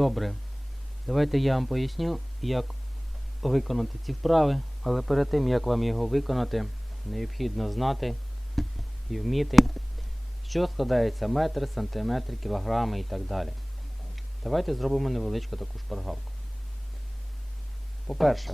Добре. Давайте я вам поясню, як виконати ці вправи, але перед тим, як вам його виконати, необхідно знати і вміти, що складається метр, сантиметр, кілограми і так далі. Давайте зробимо невеличку таку шпаргалку. По-перше,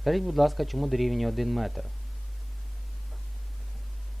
скажіть, будь ласка, чому дорівнює 1 метр?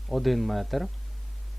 1 метр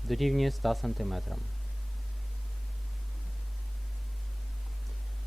дорівнює 100 сантиметрам.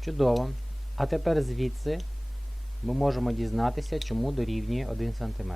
Чудово. А тепер звідси ми можемо дізнатися, чому дорівнює 1 см.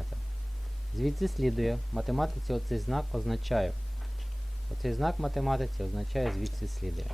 Звідси слідує, в математиці оцей знак означає. Оцей знак математиці означає звідси слідує.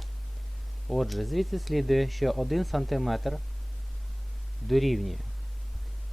Отже, звідси слідує, що 1 см дорівнює.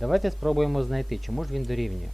Давайте спробуємо знайти, чому ж він дорівнює.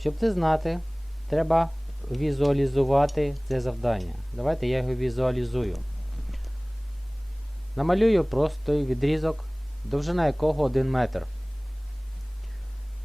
Щоб це знати, треба візуалізувати це завдання. Давайте я його візуалізую. Намалюю простий відрізок, довжина якого 1 метр.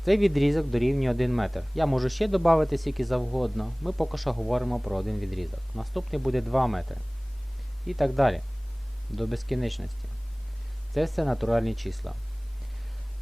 Цей відрізок дорівнює 1 метр. Я можу ще додати скільки завгодно. Ми поки що говоримо про один відрізок. Наступний буде 2 метри. І так далі. До безкінечності. Це все натуральні числа.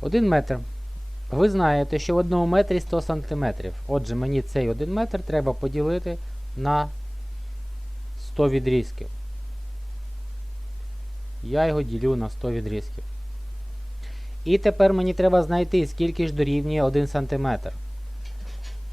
1 метр. Ви знаєте, що в 1 метрі 100 см. Отже, мені цей 1 метр треба поділити на 100 відрізків. Я його ділю на 100 відрізків. І тепер мені треба знайти, скільки ж дорівнює 1 см.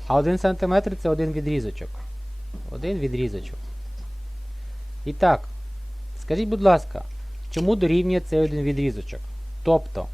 А 1 см це один відрізочок. Один відрізочок. І так, скажіть, будь ласка, чому дорівнює цей один відрізочок? Тобто,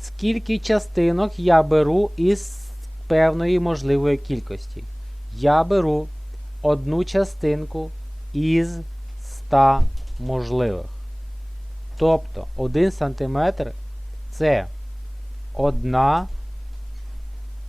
скільки частинок я беру із певної можливої кількості? Я беру одну частинку із 100 можливих. Тобто 1 см це одна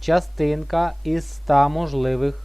частинка із 100 можливих.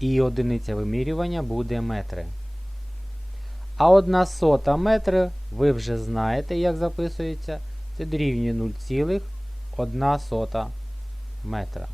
І одиниця вимірювання буде метри. А одна сота метри, ви вже знаєте, як записується, це дорівнює 0,1 сота метра.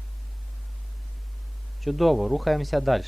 Чудово, рухаємося далі.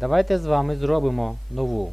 Давайте з вами зробимо нову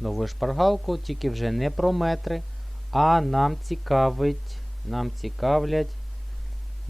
нову шпаргалку, тільки вже не про метри, а нам цікавить, нам цікавлять,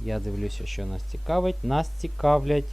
я дивлюся, що нас цікавить, нас цікавлять.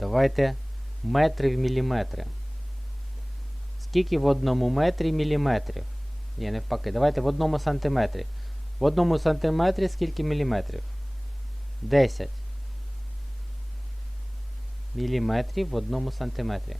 Давайте метри в міліметри. Скільки в одному метрі міліметрів? Ні, навпаки, давайте в одному сантиметрі. В одному сантиметрі скільки міліметрів? 10 міліметрів в одному сантиметрі.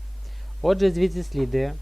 Отже, звідси слідує,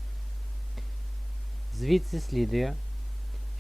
звідси слідує,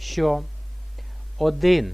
що 1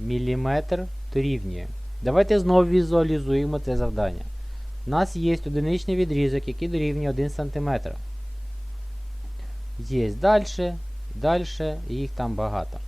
міліметр дорівнює. Давайте знову візуалізуємо це завдання. У нас є одиничний відрізок, який дорівнює 1 см. Є далі, далі, їх там багато.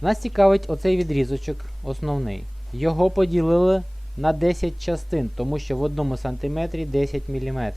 Нас цікавить оцей відрізочок основний. Його поділили на 10 частин, тому що в одному сантиметрі 10 мм.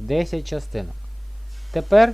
10 частинок. Тепер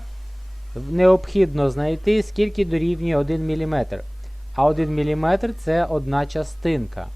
необхідно знайти, скільки дорівнює 1 мм. А 1 мм це одна частинка.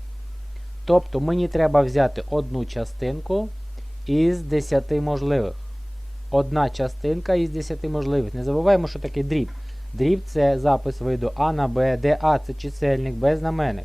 Тобто мені треба взяти одну частинку із 10 можливих. Одна частинка із 10 можливих. Не забуваємо, що таке дріб. Дріб це запис виду А на Б, де А це чисельник, Б знаменник.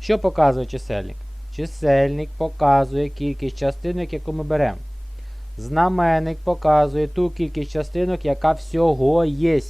Що показує чисельник? Чисельник показує кількість частинок, яку ми беремо. Знаменник показує ту кількість частинок, яка всього є.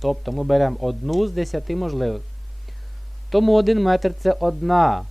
Тобто ми беремо одну з 10 можливих. Тому 1 метр це одна.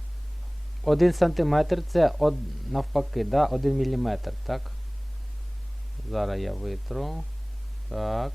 1 сантиметр це од... навпаки, да? 1 міліметр, так? Зараз я витру. Так.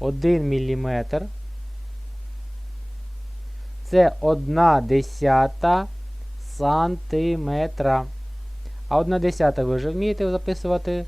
1 міліметр. Це 1 десята сантиметра. А 1 десята ви вже вмієте записувати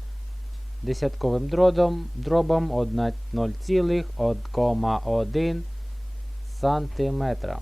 десятковим дробом, дробом 0,1 сантиметра.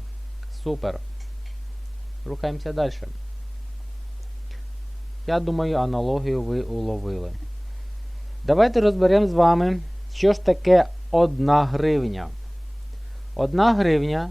Супер. Рухаємося далі. Я думаю, аналогію ви уловили. Давайте розберемо з вами, що ж таке 1 гривня. 1 гривня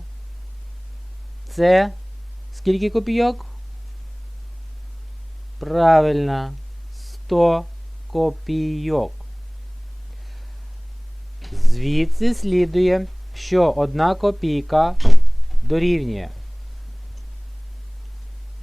це скільки копійок? Правильно, 100 копійок. Звідси слідує, що одна копійка дорівнює.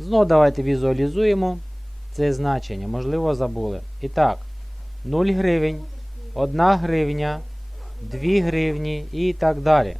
Знову давайте візуалізуємо це значення. Можливо, забули. І так, 0 гривень, 1 гривня, 2 гривні і так далі.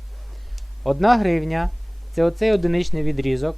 1 гривня це оцей одиничний відрізок.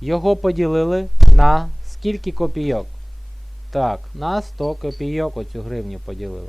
Його поділили на скільки копійок? Так, на 100 копійок оцю гривню поділили.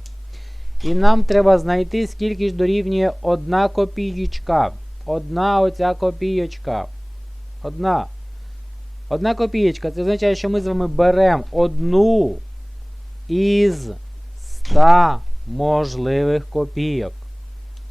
І нам треба знайти, скільки ж дорівнює одна копієчка. Одна оця копійочка. Одна. Одна копієчка. Це означає, що ми з вами беремо одну із 100 можливих копійок.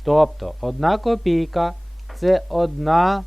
Тобто, одна копійка це одна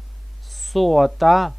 сота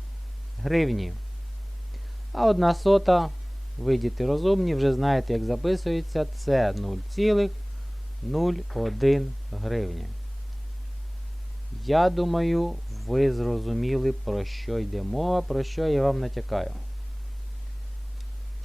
гривні. А одна сота, ви діти розумні, вже знаєте, як записується, це 0,01 гривня. Я думаю, ви зрозуміли, про що йде мова, про що я вам натякаю.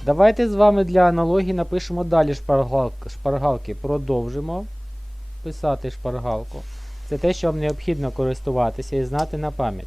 Давайте з вами для аналогії напишемо далі шпаргалки. Продовжимо писати шпаргалку. Це те, що вам необхідно користуватися і знати на пам'ять.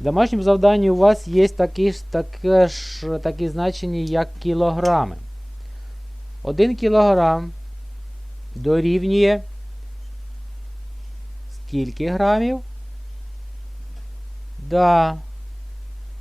В домашньому завданні у вас є такі ж, ж, такі значення, як кілограми. 1 кілограм дорівнює скільки грамів? Да.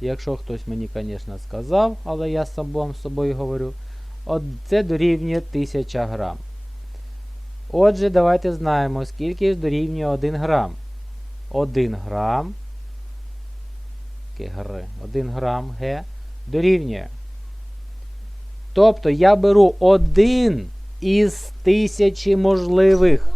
Якщо хтось мені, звісно, сказав, але я сам з собою говорю, от це дорівнює 1000 грам. Отже, давайте знаємо, скільки дорівнює 1 грам. 1 грам. 1 грам Г дорівнює. Тобто я беру один із тисячі можливих.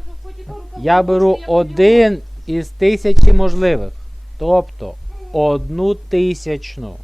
Я беру один із тисячі можливих. Тобто одну тисячну.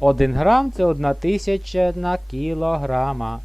Один грам це одна тисячна кілограма.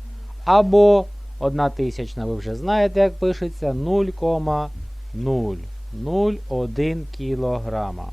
Або одна тисячна, ви вже знаєте, як пишеться 0,001 кілограма.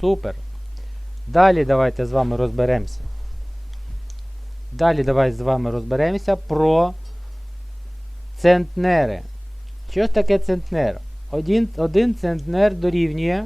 Супер. Далі давайте з вами розберемося. Далі давайте з вами розберемося про центнери. Що ж таке центнер? Один, один центнер дорівнює.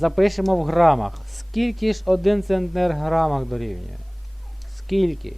Запишемо в грамах. Скільки ж один центнер в грамах дорівнює? Скільки?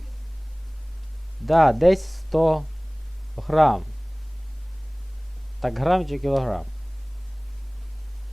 Да, десь 100 грам. Так, грам чи кілограм?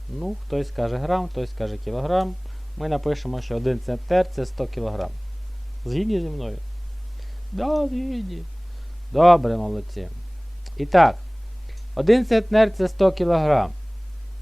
Ну, хтось скаже грам, хтось скаже кілограм. Ми напишемо, що 1 центнер це 100 кілограм. Згідні зі мною? Да, згідні. Добре, молодці. І так, 1 центнер це 100 кг.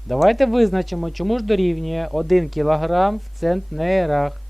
Давайте визначимо, чому ж дорівнює 1 кг в центнерах.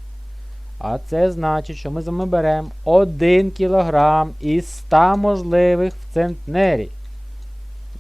А це значить, що ми з вами беремо 1 кг із 100 можливих в центнері.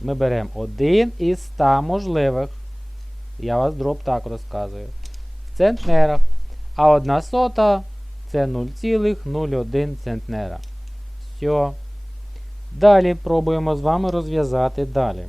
Ми беремо 1 із 100 можливих. Я вас дроб так розказую. В центнерах. А 1 сота це 0,01 центнера. Все. Далі пробуємо з вами розв'язати далі.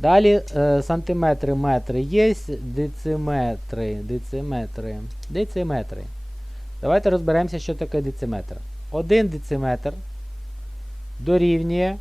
Далі е, сантиметри, метри є, дециметри, дециметри, дециметри. Давайте розберемося, що таке дециметр. Один дециметр дорівнює,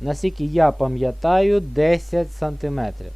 наскільки я пам'ятаю, 10 сантиметрів.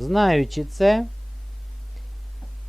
Знаючи це,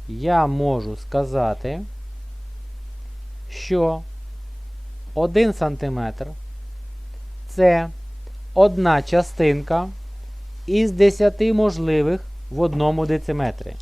я можу сказати, що 1 см це одна частинка із 10 можливих в одному дециметрі.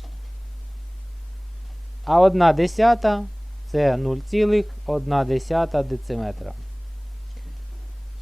А 1 десята це 0,1 дециметра.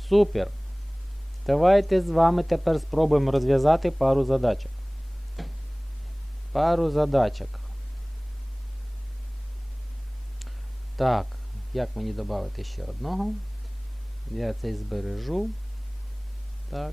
Супер. Давайте з вами тепер спробуємо розв'язати пару задачок. Пару задачок. Так. Як мені додати ще одного? Я цей збережу. Так.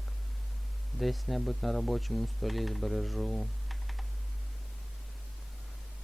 Десь небудь на робочому столі збережу.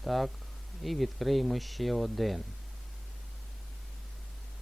Так. І відкриємо ще один.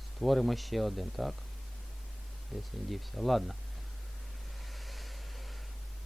Створимо ще один, так? Десь він дівся. Ладно.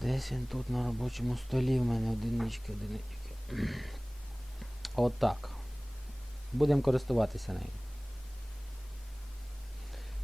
Десь він тут на робочому столі в мене одинички, одинички. Отак. Будемо користуватися нею.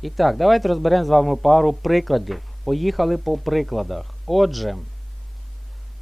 І так, давайте розберемо з вами пару прикладів. Поїхали по прикладах. Отже,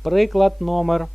приклад номер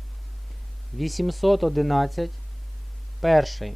811. Перший.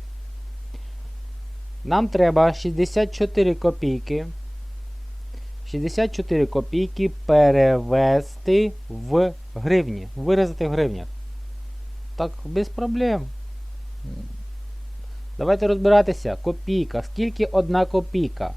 Нам треба 64 копійки. 64 копійки перевести в гривні. Виразити в гривнях. Так, без проблем. Давайте розбиратися. Копійка. Скільки одна копійка?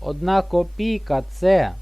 Одна копійка це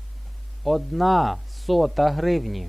одна сота гривні.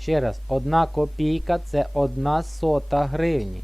Ще раз, одна копійка це одна сота гривні.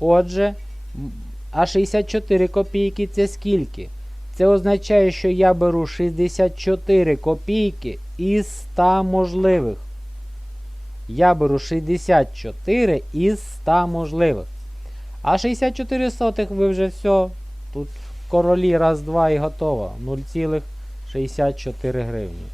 Отже, а 64 копійки це скільки? Це означає, що я беру 64 копійки із 100 можливих. Я беру 64 із 100 можливих. А 64 сотих ви вже все. Тут королі раз, два і готово. 0,64 гривні.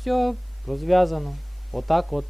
Все, розв'язано. Отак от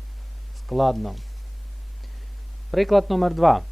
складно. Приклад номер 2.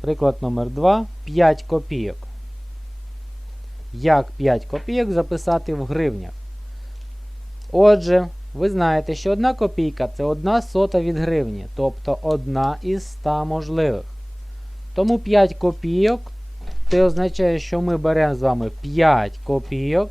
Приклад номер 2. 5 копійок. Як 5 копійок записати в гривнях? Отже, ви знаєте, що 1 копійка це 1 сота від гривні, тобто 1 із 100 можливих. Тому 5 копійок це означає, що ми беремо з вами 5 копійок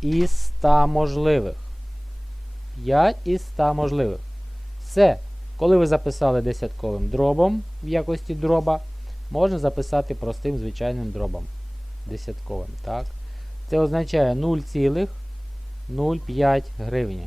із 100 можливих. 5 із 100 можливих. Все. Коли ви записали десятковим дробом в якості дроба, можна записати простим звичайним дробом. Десятковим. Так? Це означає 0,05 гривні.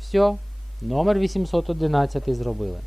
Все. Номер 811 зробили.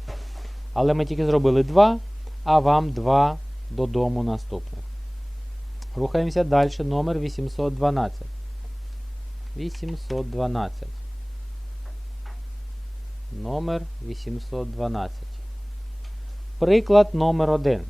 Але ми тільки зробили 2, а вам 2 додому наступних. Рухаємося далі. Номер 812. 812. Номер 812. Приклад номер 1.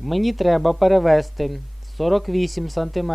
Мені треба перевести 48 см.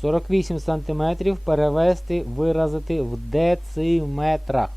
48 см перевести, виразити в дециметрах.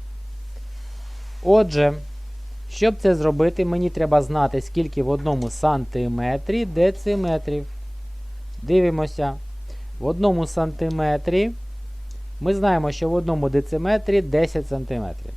Отже, щоб це зробити, мені треба знати, скільки в одному сантиметрі дециметрів. Дивимося. В одному сантиметрі ми знаємо, що в одному дециметрі 10 сантиметрів.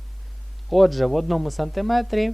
Отже, в одному сантиметрі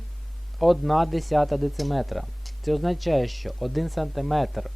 1 десята дециметра. Це означає, що 1 сантиметр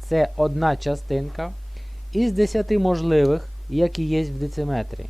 це одна частинка із 10 можливих, які є в дециметрі.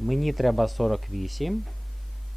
Мені треба 48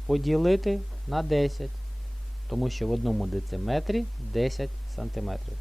поділити на 10. Тому що в одному дециметрі 10 сантиметрів.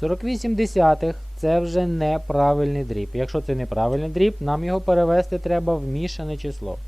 48 десятих це вже неправильний дріб. Якщо це неправильний дріб, нам його перевести треба в мішане число.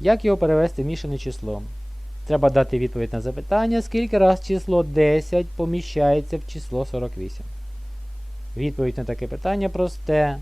Як його перевести в мішане число? Треба дати відповідь на запитання, скільки раз число 10 поміщається в число 48. Відповідь на таке питання просте.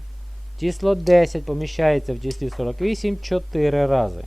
Число 10 поміщається в числі 48 4 рази.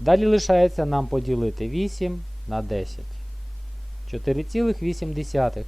Далі лишається нам поділити 8 на 10. 4,8.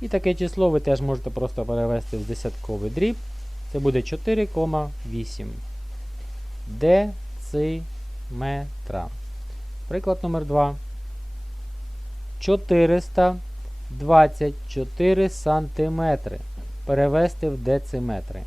І таке число ви теж можете просто перевести в десятковий дріб. Це буде 4,8 дециметра. Приклад номер 2. 424 сантиметри. Перевести в дециметри.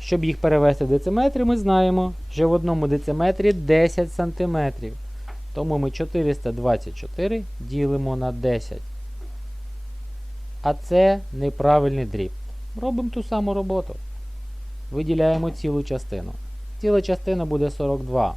Щоб їх перевести в дециметри, ми знаємо, що в одному дециметрі 10 сантиметрів. Тому ми 424 ділимо на 10. А це неправильний дріб. Робимо ту саму роботу. Виділяємо цілу частину. Ціла частина буде 42.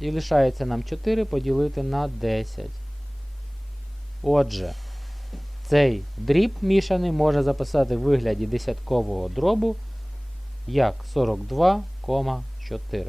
І лишається нам 4 поділити на 10. Отже, цей дріб мішаний можна записати в вигляді десяткового дробу як 42,4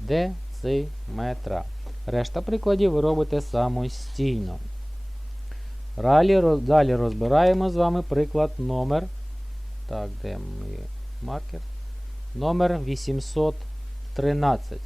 дециметра. Решта прикладів ви робите самостійно. Далі розбираємо з вами приклад номер. Так, де мій маркер? Номер 813.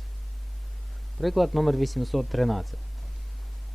Приклад номер 813.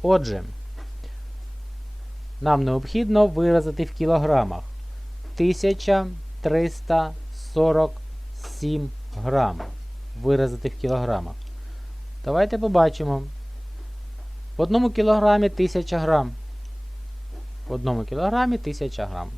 Отже, нам необхідно виразити в кілограмах. 1347 грам. Виразити в кілограмах. Давайте побачимо. В одному кілограмі 1000 грам. В одному кілограмі 1000 грам.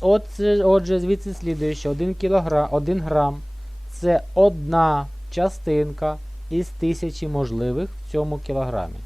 Отже, отже, звідси слідує, що 1, кілограм, 1 грам це одна частинка із тисячі можливих в цьому кілограмі.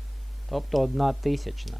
Тобто одна тисячна.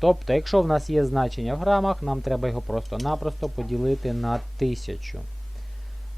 Тобто, якщо в нас є значення в грамах, нам треба його просто-напросто поділити на тисячу.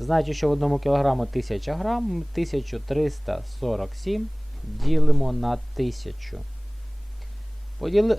Значить, що в одному кілограму 1000 грам, 1347 ділимо на 1000. Поділи...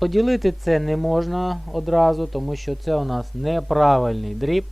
Поділити це не можна одразу, тому що це у нас неправильний дріб.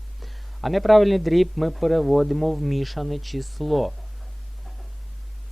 А неправильний дріб ми переводимо в мішане число.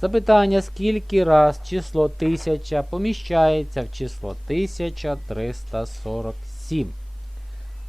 Запитання, скільки раз число 1000 поміщається в число 1347.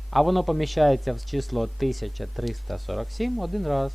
А воно поміщається в число 1347 один раз.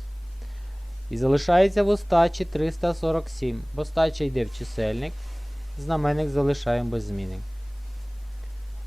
І залишається в остачі 347. В остачі йде в чисельник. Знаменник залишаємо без зміни.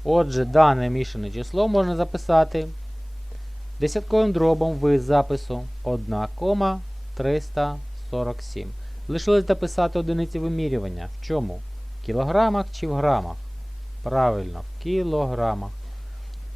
Отже, дане мішане число можна записати десятковим дробом вид запису 1,347. Лишилось дописати одиниці вимірювання. В чому? В кілограмах чи в грамах? Правильно, в кілограмах.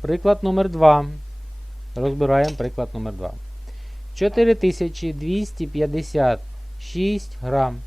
Приклад номер 2. Розбираємо приклад номер 2. 4256 грам.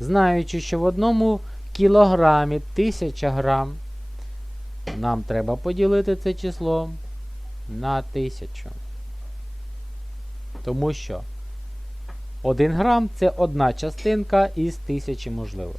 Знаючи, що в одному кілограмі 1000 грам, нам треба поділити це число на 1000. Тому що 1 грам це одна частинка із 1000 можливих.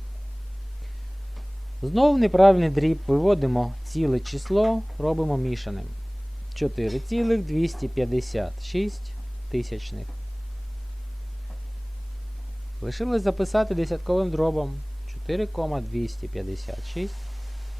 Знову неправильний дріб виводимо ціле число, робимо мішаним. 4,256 тисячних. Лишилось записати десятковим дробом 4,256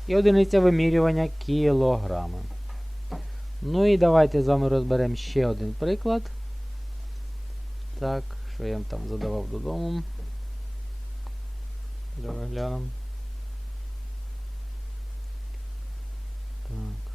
і одиниця вимірювання кілограми. Ну і давайте з вами розберемо ще один приклад. Так, що я там задавав додому. Давай глянемо. Так.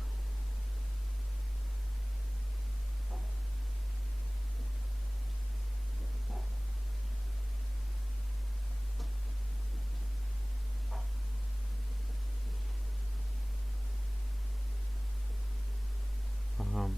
Ага.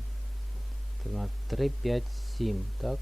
Так, 3, 5, 7, так?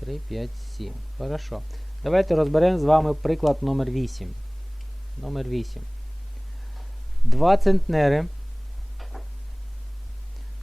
3, 5, 7. Хорошо. Давайте розберемо з вами приклад номер 8. Номер 8. Два центнери.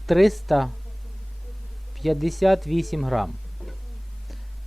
358 грам.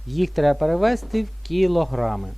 Їх треба перевести в кілограми.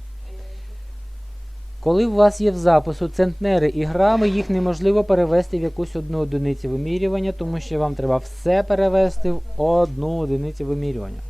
Коли у вас є в запису центнери і грами, їх неможливо перевести в якусь одну одиницю вимірювання, тому що вам треба все перевести в одну одиницю вимірювання.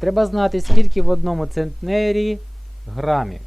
Треба знати, скільки в одному центнері грамів.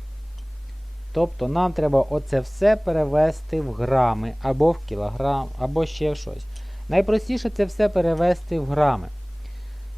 Тобто нам треба оце все перевести в грами, або в кілограм, або ще щось. Найпростіше це все перевести в грами.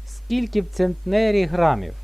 Скільки в центнері грамів?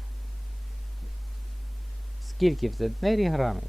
Скільки в центнері грамів?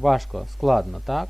Важко, складно, так?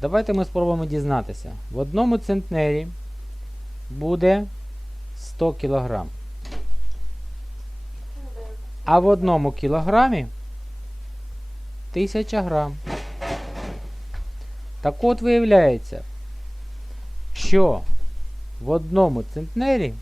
Давайте ми спробуємо дізнатися. В одному центнері буде 100 кг. А в одному кілограмі 1000 грам. Так от виявляється, що в одному центнері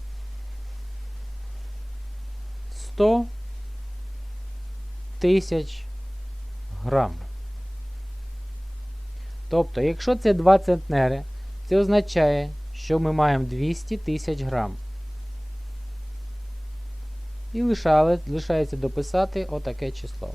100 тисяч грам. Тобто, якщо це 2 центнери, це означає, що ми маємо 200 тисяч грам. І лишали, лишається дописати отаке число.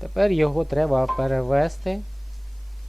Тепер його треба перевести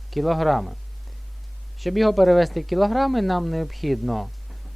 в кілограми. Щоб його перевести в кілограми, нам необхідно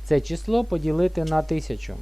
це число поділити на 1000.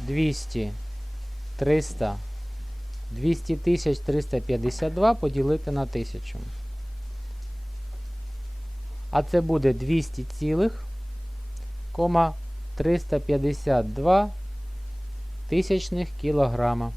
200, 300, 200 тисяч 352 поділити на 1000. А це буде 200 цілих, кома 352 тисячних кілограма.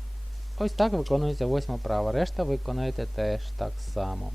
Ось так виконується восьма права. Решта виконуєте теж так само.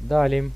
Далі.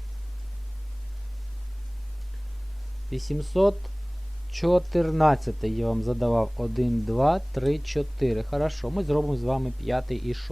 814 я вам задавав 1, 2, 3, 4. Хорошо, ми зробимо з вами 5 і 6.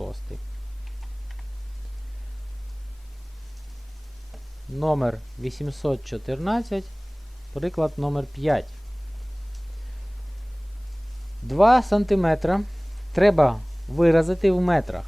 Номер 814. Приклад номер 5. 2 см треба виразити в метрах.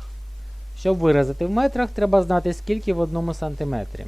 Щоб виразити в метрах, треба знати, скільки в одному сантиметрі.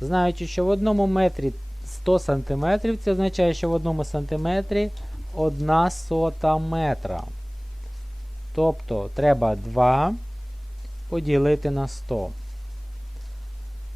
Знаючи, що в одному метрі 100 см, це означає, що в одному сантиметрі 1 сота метра. Тобто треба 2 поділити на 100.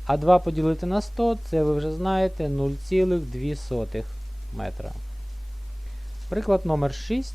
А 2 поділити на 100, це ви вже знаєте 0,2 метра. Приклад номер 6.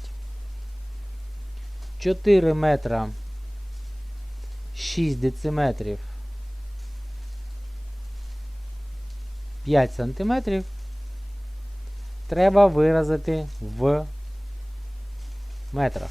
4 метра 6 дециметрів 5 сантиметрів треба виразити в метрах.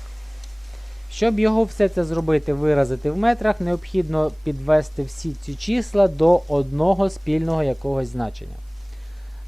Щоб його все це зробити, виразити в метрах, необхідно підвести всі ці числа до одного спільного якогось значення.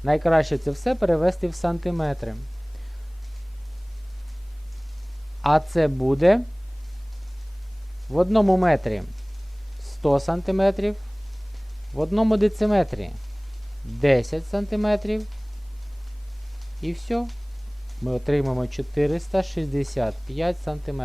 Найкраще це все перевести в сантиметри. А це буде в одному метрі 100 см, в одному дециметрі 10 см. І все. Ми отримаємо 465 см.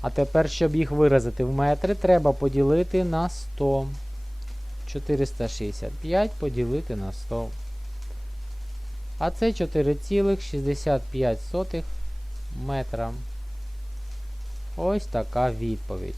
А тепер, щоб їх виразити в метри, треба поділити на 100. 465 поділити на 100. А це 4,65 метра. Ось така відповідь.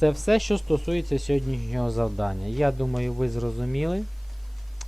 Це все, що стосується сьогоднішнього завдання. Я думаю, ви зрозуміли.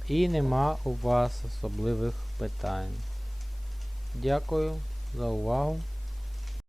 І нема у вас особливих питань. Дякую за увагу.